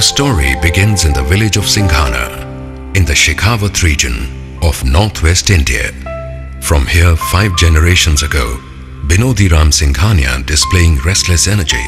story begins in the village of Singhana, in the Shekhawati region of northwest India. From here, five generations ago, Binodi Ram Singhania, displaying restless energy,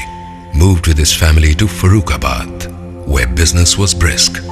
moved with his family to Farrukhabad, where business was brisk.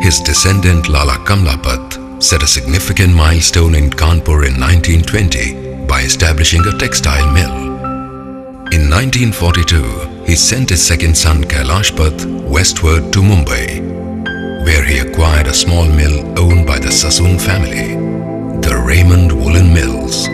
His descendant Lala Kamlapat set a significant milestone in Kanpur in 1920 by establishing a textile mill. In 1942, he sent his second son Kailashpat westward to Mumbai, where he acquired a small mill owned by the Sassoon family, the Raymond Woolen Mills.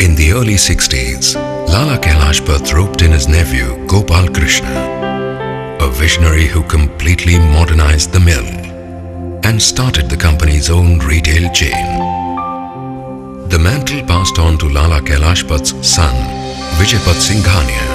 In the early 60s, Lala Kailashpat roped in his nephew Gopal Krishna, a visionary who completely modernized the mill and started the company's own retail chain. The mantle passed on to Lala Kailashpat's son, Vijaypat Singhania,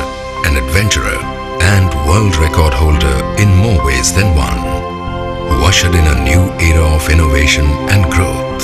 an adventurer and world record holder in more ways than one, who ushered in a new era of innovation and growth.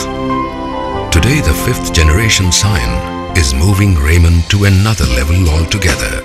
Today, the fifth generation scion is moving Raymond to another level altogether.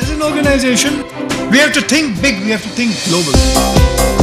As an organization, we have to think big, we have to think global.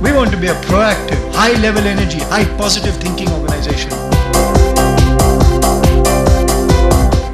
We want to be a proactive, high level energy, high positive thinking organization.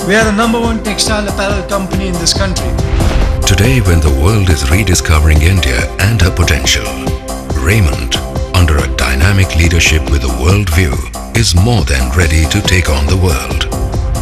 We are the number one textile apparel company in this country. Today, when the world is rediscovering India and her potential, Raymond, under a dynamic leadership with a world view, is more than ready to take on the world.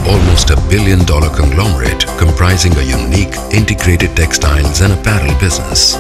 Almost a billion dollar conglomerate comprising a unique integrated textiles and apparel business.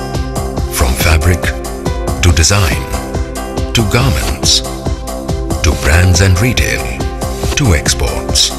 From fabric design, to garments, to brands and retail, to exports.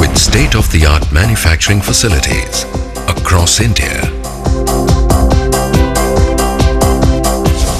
With state-of-the-art manufacturing facilities across India,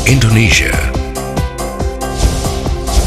Indonesia,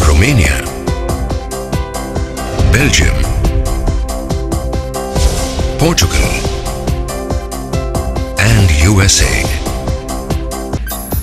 Romania, Belgium, Portugal, USA,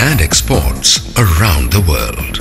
and exports around the world.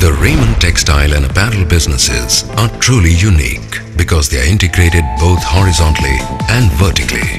The Raymond textile and apparel businesses are truly unique because they are integrated both horizontally and vertically.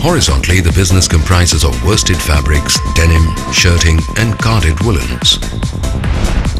Horizontally, the business comprises of worsted fabrics, denim, shirting, and carded woolens.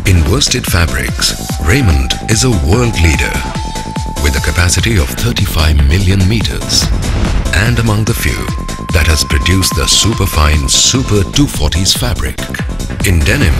In worsted fabrics, Raymond is a world leader with a capacity of 35 million meters among the few that has produced the superfine Super 240s fabric. In denim,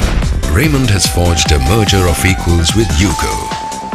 Raymond has forged a merger of equals with UCO,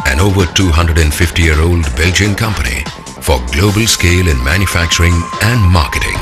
an over 250-year-old Belgian company for global scale in manufacturing and marketing.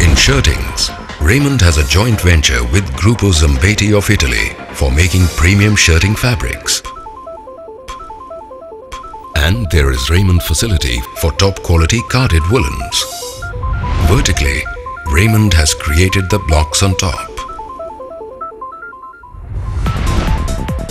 In shirtings, Raymond has a joint venture with Gruppo Zambaiti of Italy for making premium shirting fabrics. And there is Raymond facility for top quality carded woolens. Vertically, Raymond has created the blocks on top.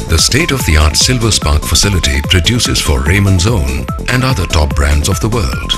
The state-of-the-art Silver Spark facility produces for Raymond's own and other top brands of the world.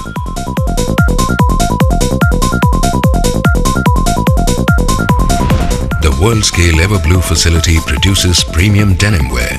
The world-scale Everblue facility produces premium denim wear.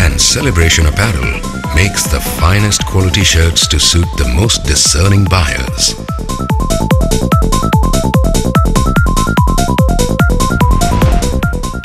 And Celebration Apparel makes the finest quality shirts to suit the most discerning buyers.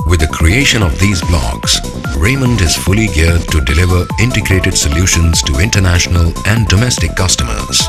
With the creation of these blocks, Raymond is fully geared to deliver integrated solutions to international and domestic customers.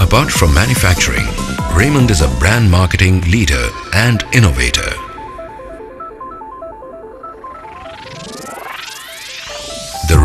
Apart from manufacturing, Raymond is a brand marketing leader and innovator.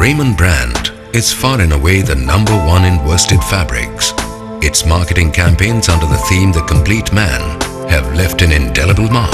Raymond brand is far and away the number one in worsted fabrics. Its marketing campaigns under the theme The Complete Man have left an indelible mark.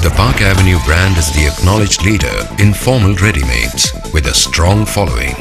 The Park Avenue brand is the acknowledged leader in formal ready-mades with a strong following.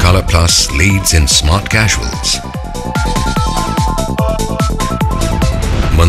Color Plus leads in smart casuals.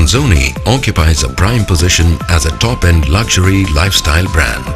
Manzoni occupies a prime position as a top-end luxury lifestyle brand.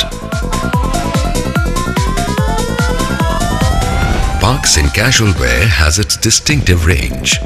Parx in Casual Wear has its distinctive range.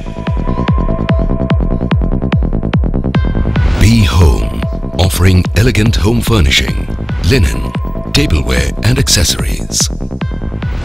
Be Home, offering elegant home furnishing, linen, tableware and accessories.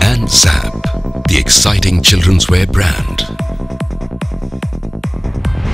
And Zap, the exciting children's wear brand.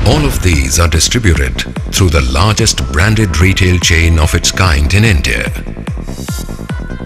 All of these are distributed through the largest branded retail chain of its kind in India,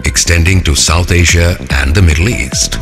extending to South Asia and the Middle East.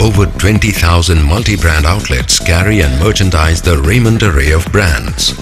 Over 20,000 multi-brand outlets carry and merchandise the Raymond array of brands.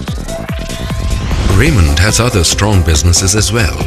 Raymond has other strong businesses as well.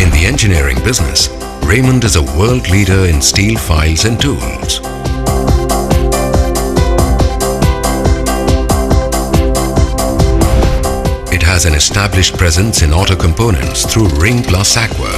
In the engineering business, Raymond is a world leader in steel files and tools. Has an established presence in auto components through Ring Plus Aqua.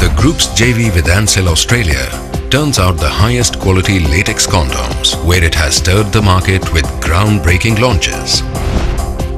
The group's JV with Ansell Australia turns out the highest quality latex condoms where it has stirred the market with groundbreaking launches.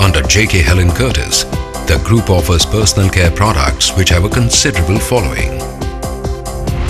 Under JK Helene Curtis, the group offers personal care products which have a considerable following.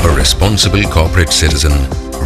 A responsible corporate citizen,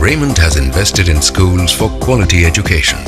Raymond has invested in schools for quality education,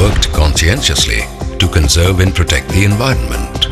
worked conscientiously to conserve and protect the environment,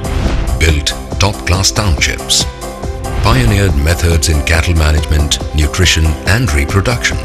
built top-class townships, pioneered methods in cattle management, nutrition and reproduction,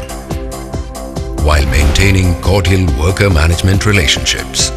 while maintaining cordial worker management relationships.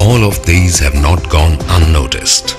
All of these have not gone unnoticed.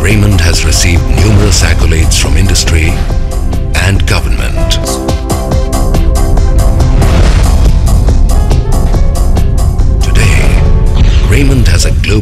Raymond has received numerous accolades from industry and government.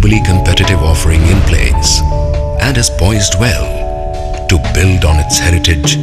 Globally competitive offering in place and is poised well to build on its heritage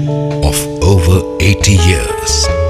of over 80 years.